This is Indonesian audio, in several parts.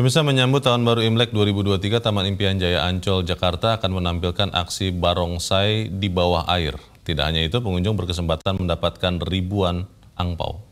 Pemirsa menyambut tahun baru Imlek 2023, Taman Impian Jaya Ancol, Jakarta akan menampilkan aksi barongsai di bawah air. Tidak hanya itu, pengunjung berkesempatan mendapatkan ribuan angpau.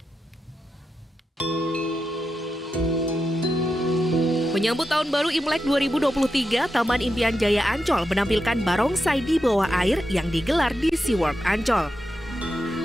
Menyambut tahun baru Imlek 2023, Taman Impian Jaya Ancol menampilkan barongsai di bawah air yang digelar di SeaWorld Ancol.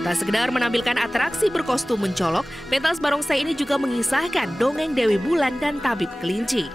Tak sekedar menampilkan atraksi berkostum mencolok, pentas barongsai ini juga mengisahkan dongeng Dewi Bulan dan Tabib Kelinci.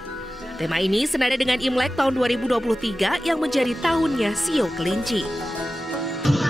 Tema ini senada dengan Imlek tahun 2023 yang menjadi tahunnya Sio Kelinci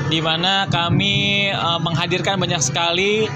di mana kami uh, menghadirkan banyak sekali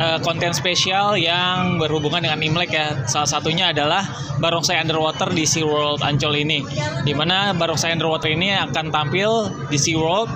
uh, konten spesial yang berhubungan dengan Imlek ya. Salah satunya adalah barongsai underwater di SeaWorld Ancol ini. Di mana barongsai underwater ini akan tampil di SeaWorld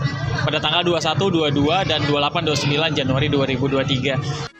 pada tanggal 21, 22 dan 28 29 Januari 2023.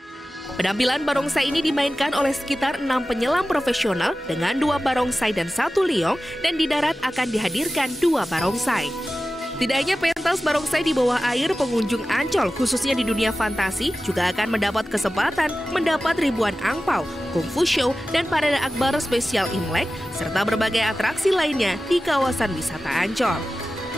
Penampilan barongsai ini dimainkan oleh sekitar enam penyelam profesional dengan dua barongsai dan satu liong dan di darat akan dihadirkan dua barongsai. Tidak hanya pentas barongsai di bawah air, pengunjung Ancol khususnya di dunia fantasi juga akan mendapat kesempatan mendapat ribuan angpau, kungfu show, dan parade akbar spesial Imlek, serta berbagai atraksi lainnya di kawasan wisata Ancol.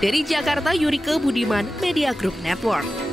Dari Jakarta, Yurike Budiman, Media Group Network.